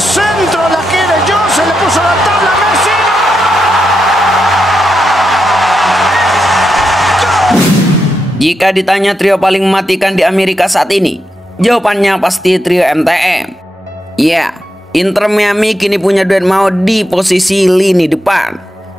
centro, la quiere yo, se le puso la tabla a Messi. Jika ditanya trio paling mematikan di Amerika saat ini, jawabannya pasti trio MTM. Ya, Inter Miami kini punya duet mau di posisi lini depan.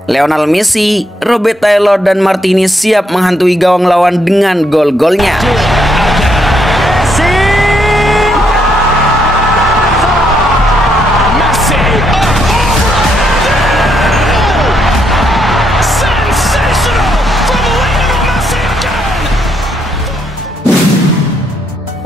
Lionel Messi, Robert Taylor, dan Martinez siap menghantui gawang lawan dengan gol-golnya.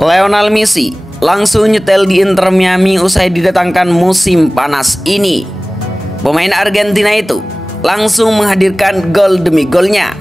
Lionel Messi langsung nyetel di Inter Miami usai didatangkan musim panas ini. Pemain Argentina itu langsung menghadirkan gol demi golnya.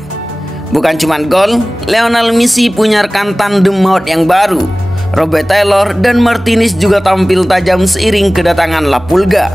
Bukan cuma gol, Lionel Messi punya rekan tandem maut yang baru. Robert Taylor dan Martinez juga tampil tajam seiring kedatangan La Pulga.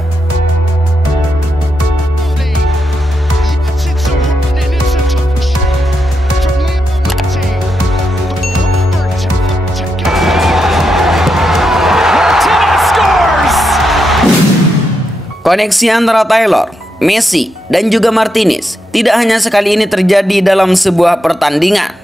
Koneksi antara Taylor, Messi, dan juga Martinez tidak hanya sekali ini terjadi dalam sebuah pertandingan.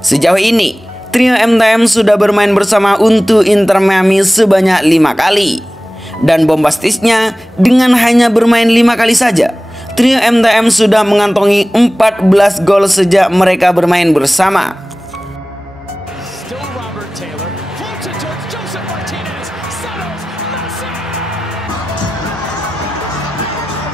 Sejauh ini, trio MTM sudah bermain bersama untuk Inter Miami sebanyak lima kali. Dan bombastisnya, dengan hanya bermain lima kali saja, trio MTM sudah mengantongi 14 gol sejak mereka bermain bersama.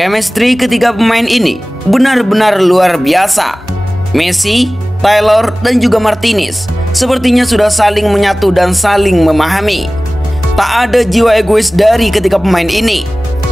Chemistry ketiga pemain ini benar-benar luar biasa. Messi, Taylor, dan juga Martinez sepertinya sudah saling menyatu dan saling memahami. Tak ada jiwa egois dari ketiga pemain ini.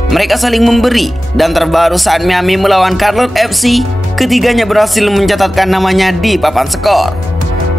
Mereka saling memberi dan terbaru saat Miami melawan Charlotte FC, ketiganya berhasil mencatatkan namanya di papan skor.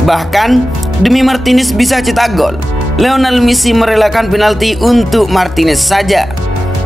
Bahkan demi Martinez bisa cetak gol, Lionel Messi merelakan penalti untuk Martinez saja.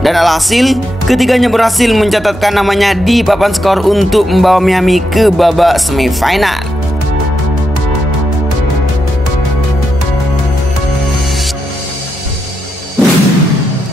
Dan alhasil, ketiganya berhasil mencatatkan namanya di papan skor untuk membawa Miami ke babak semifinal.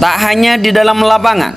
Tak hanya di dalam lapangan,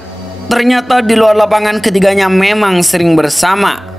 ternyata di luar lapangan ketiganya memang sering bersama.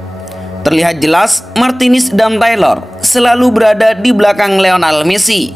Terlihat jelas Martinez dan Taylor selalu berada di belakang Lionel Messi.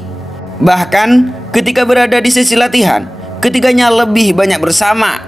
Bahkan ketika berada di sesi latihan, ketiganya lebih banyak bersama.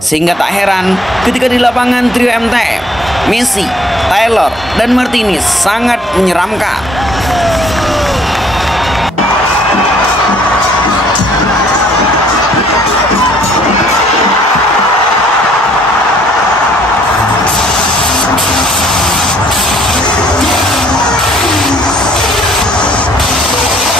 Sehingga tak heran ketika di lapangan trio MTM, Messi, Taylor, dan Martinez sangat menyeramkan.